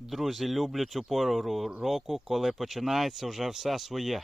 Друзі, люблю цю пору року, коли починається вже все своє.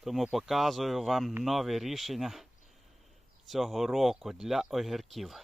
Тому показую вам нові рішення цього року для огірків.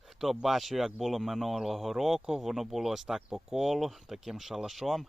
Хто бачив, як було минулого року, воно було ось так по колу, таким шалашом.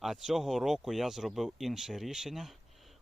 А цього року я зробив інше рішення.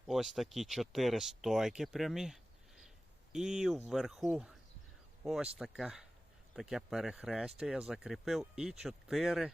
Ось такі чотири стойки прямі. І вверху ось така, таке перехрестя я закріпив і чотири,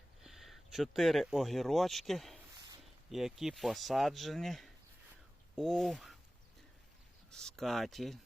чотири огірочки, які посаджені у скаті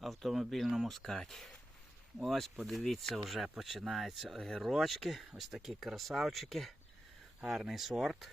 автомобільному скаті. Ось подивіться, вже починаються огірочки. Ось такі красавчики. Гарний сорт.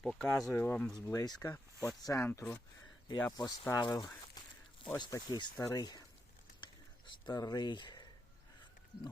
Показую вам зблизька. По центру я поставив ось такий старий старий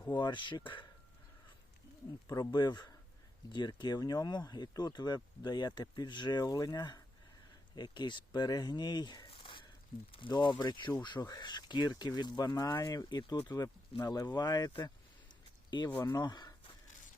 горщик. Пробив дірки в ньому. І тут ви даєте підживлення, якийсь перегній. Добре чув, що шкірки від бананів. І тут ви наливаєте і воно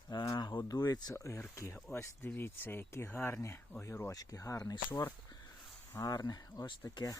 а, годується огірки. Ось дивіться, які гарні огірочки, гарний сорт, гарне ось таке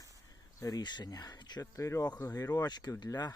рішення. Чотирьох огірочків для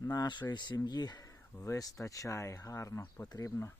нашої сім'ї вистачає. Гарно потрібно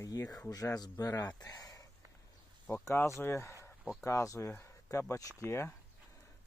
їх вже збирати. Показує, показує кабачки.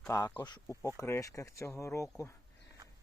Також у покришках цього року.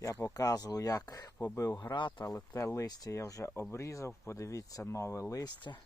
Я показував, як побив град, але те листя я вже обрізав. Подивіться нове листя.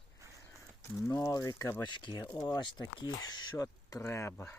Нові кабачки. Ось такі, що треба.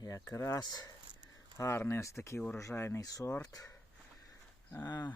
Якраз гарний ось такий урожайний сорт. Е,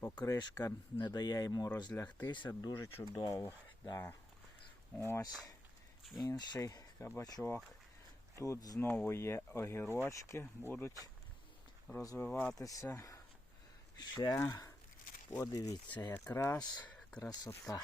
покришка не дає йому розлягтися. Дуже чудово. Да. Ось інший кабачок. Тут знову є огірочки, будуть розвиватися. Ще подивіться, якраз красота.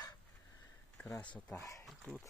Красота. І тут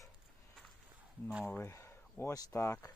новий. Ось так.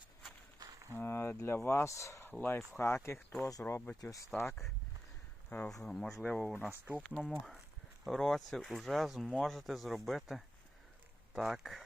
Е, Для вас лайфхаки, хто зробить ось так. Е, Можливо, у наступному році вже зможете зробити так,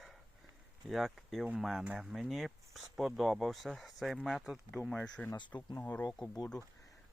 як і в мене. Мені сподобався цей метод. Думаю, що і наступного року буду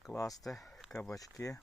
класти кабачки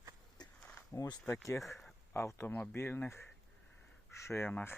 ось таких автомобільних шинах.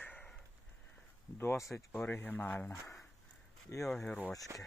Досить оригінально. І огірочки.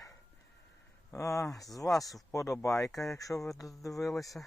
З вас вподобайка, якщо ви додивилися.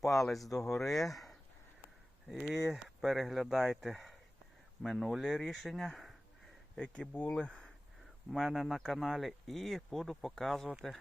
Палець догори. І переглядайте минулі рішення, які були у мене на каналі. І буду показувати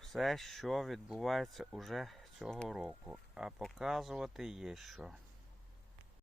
все, що відбувається уже цього року. А показувати є що.